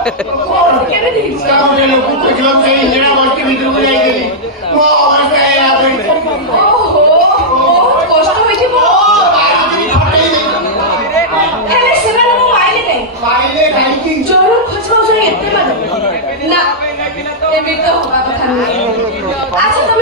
আচ্ছা তুমি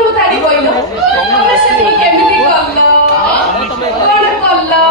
কোথায় কইল তোমরা সেদিন কেমিতি করলো কোন করলো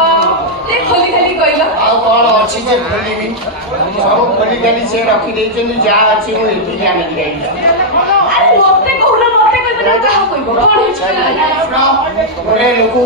খালি খালি কইল ଆଉ କଣ ଅଛି ଯେ ଭୁଲିବି ସବୁ ପଲିଟିକାଲି ସେ ରଖିଦେଇଛନ୍ତି ଯାହା ଅଛି ମୁଁ ଏଠି ଜାଣିକି ଯାଇଛି ଗୋଟେ ଲୋକକୁ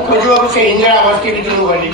ଖୋଜିବାକୁ ସେ ଇନ୍ଦିରା ବସ୍ତି ଭିତରକୁ ଗଲି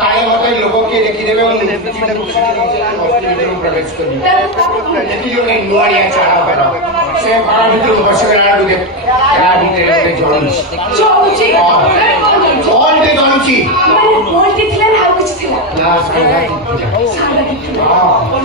କାଳେ ମୋତେ ଲୋକ କିଏ ଦେଖିଦେବେ ମୁଁ ବସ୍ତି ଭିତରକୁ ପ୍ରବେଶ କଲି ଏଠି ଜଣେ ନୂଆଳିଆ ଚାଳ se para dentro do baixo grado de grado de Jones. Jones. All the Jones. মানে বল দিছিলেন আর কিছু ছিল না সাদা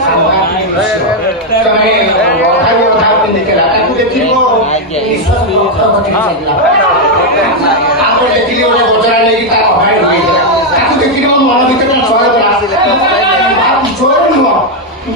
সাদা সাদা মানে কথা কথা বলতে জয় আসলে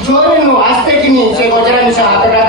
জয় নয় নি সে বজরা নিছে হাতটা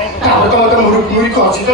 अब त म त मुरुक मुरुक खसी त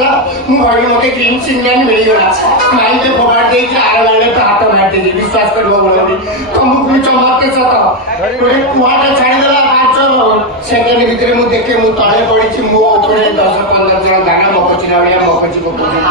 म भरि मके क्रीम सिंगन मिल्यो ना माइन पे फोगाड दे कि आरे वाले त हात मार दे विश्वास करबो बोलबी तमु कुन चमक के सत गोटे कुहाटा छाडी देला पाँच सेकेन्ड भितरे मु देखे मु तळे पडिछि मु ओथोडे 10 15 जन दाना मकचिना भलिया मकचि पकोछि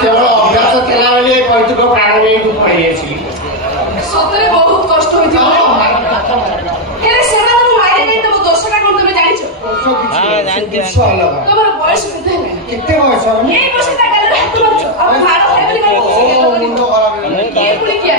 কেবল অভ্যাস ଥିଲା ବୋଲି ପୈତୃକ ପ୍ରାଣ ନେଇ ପଳେଇ ଆସିଲି ସତରେ ବହୁତ କଷ୍ଟ ହୋଇଥିଲା তোমার বয়স কেতে হলো কেতে বয়স আমি এই বসে থাকলে রাখতে পারছো আমার ভালো ফ্যামিলি করে বসে গেল মানে কি বলি কি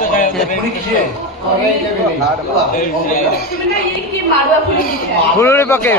गुलूरी पके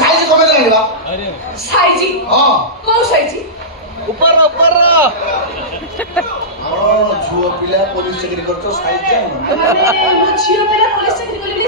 ସାଇଜି କମେଇ ଦେଲାଣି ବା ସାଇଜି ହଁ କୋଉ ସାଇଜି ଉପର ଉପର ଝୁଅ ପିଲା ପୋଲିସ ଚାକିରି କରିଛ ସାଇଜ ଜାଣିନ ଝିଅ ପିଲା ପୋଲିସ ଚାକିରି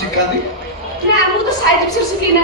ଶିଖାନ୍ତି ନା ତ ସାଇଜ ବିଷୟରେ ଶିଖେଇ ନା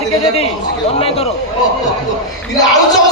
ଶିଖେଇ ଦେ ମୁଁ ଯେମିତି ଆଳୁ ଚପ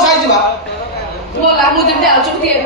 ତିଆରି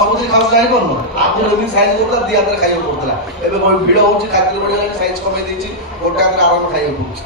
ସବୁଦିନ ଖାଉଛ ଜାଣିପାରୁନ ଆଗରୁ ଏମିତି ସାଇଜ କରୁଥିଲା ଦି ହାତରେ ଖାଇବାକୁ ପଡୁଥିଲା ଏବେ ଭିଡ ହଉଛି ଖାଦ୍ୟ ବଢିଗଲାଣି କମେଇ ଦେଇଛି ଗୋଟେ ହାତରେ ଆରାମ ଖାଇବାକୁ ପଡୁଛି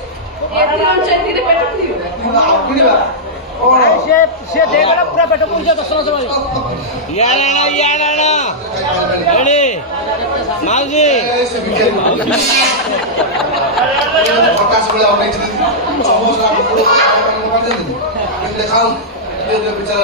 ଆପଣ ଚାକିରି ପାଠ କିଣିବା বিচরা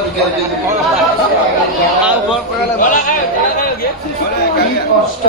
বিজ্ঞানী কষ্ট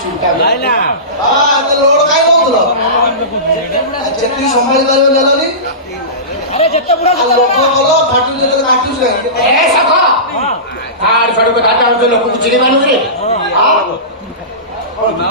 ଚିନ୍ତା ଲୋଡ଼ ଖାଇବ ଯେତିକି ସମ୍ଭାଳି ପାରିବ ନେଲନି अरे जब तक बुढ़ा लोगों बोलो फाटू ने तो काटू से ऐसा था हाँ। तार हाँ, फाटू का काटा और लोगों को चिने मानो रे और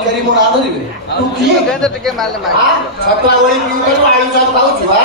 करी मोर आदर रे तू की गंदे टके मारले मार हाँ। छतरा वही पीऊ कर आलू साथ खाओ छुआ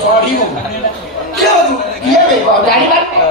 सॉरी मु क्या ये बे गाड़ी मार हां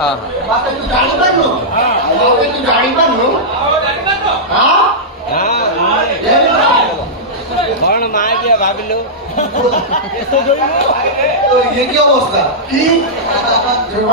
हां बात गाड़ी मार लो এ কি অবস্থা কি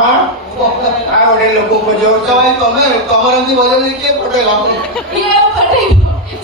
આ વડે લોકો બજાવ જવાય તમે તમારા થી બજાવ કે પટેલ આપણે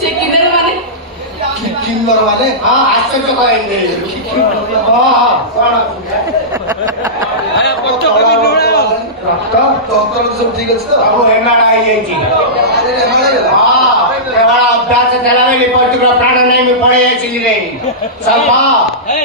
જે કિન્નર માને કિન્નર માને હા આશે તો કઈ નહીં હા હા કોણ તંત્ર સબ ઠીક છે તો હું એના આવી જાય છે વાળા અભ્યાસ ચલાવેલી પણ તું પ્રાણ નહીં પડે એ ચીલી રહી સભા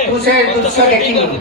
તું છે તું છે દેખી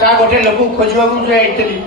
તા ગોટે લઘુ ખોજવાનું છે એટલી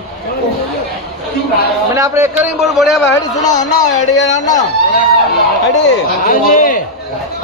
મને આપણે એક કરીને બોલ બોડ્યા ભાઈ હેડી સુના ના હેડી ના હેડી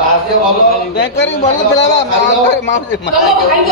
હાજી બે કરીને બોલ પેલાવા મારે મારે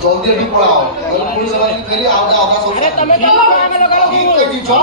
જલ્દી અઢી પડાવો પૂરી સવારી કરી આવતા આવતા તમે તો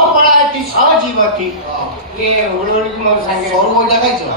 ती सजीवाती ये उळवळीची मला सांगितलं सर्व गोटा खायचं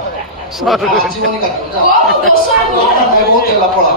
बहुत केला फळा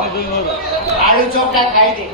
ଆଳୁ ଚକଟା ଖାଇଦେ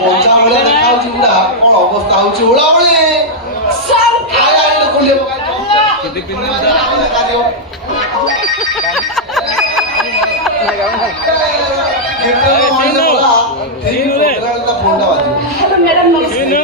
ଭଜା ଭଳିଆ ଦେଖାହଉଛି ବୁଢା କଣ ଅବସ୍ଥା ହଉଛି ଓଳାଓଳି ଖୋଲିବ ଫୋନଟା ବାଜିବ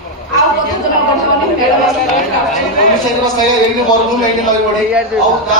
విషయానికి వస్తాయి ఎన్ని వరకు ఎన్ని మరి పడి అవునా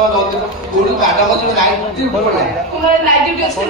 బలాలతో గుడి కట్టవచ్చు నైట్ డ్యూటీ పడాలి night duty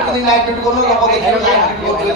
night night duty కొను లేకపోతే నైట్ డ్యూటీ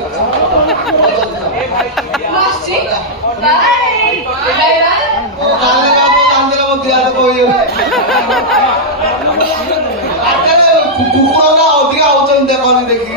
కొను কুকুর অধিক আওজন দেখি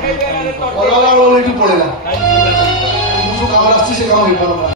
কলা একটু পড়ে না কিছু খাবার আসছে সে না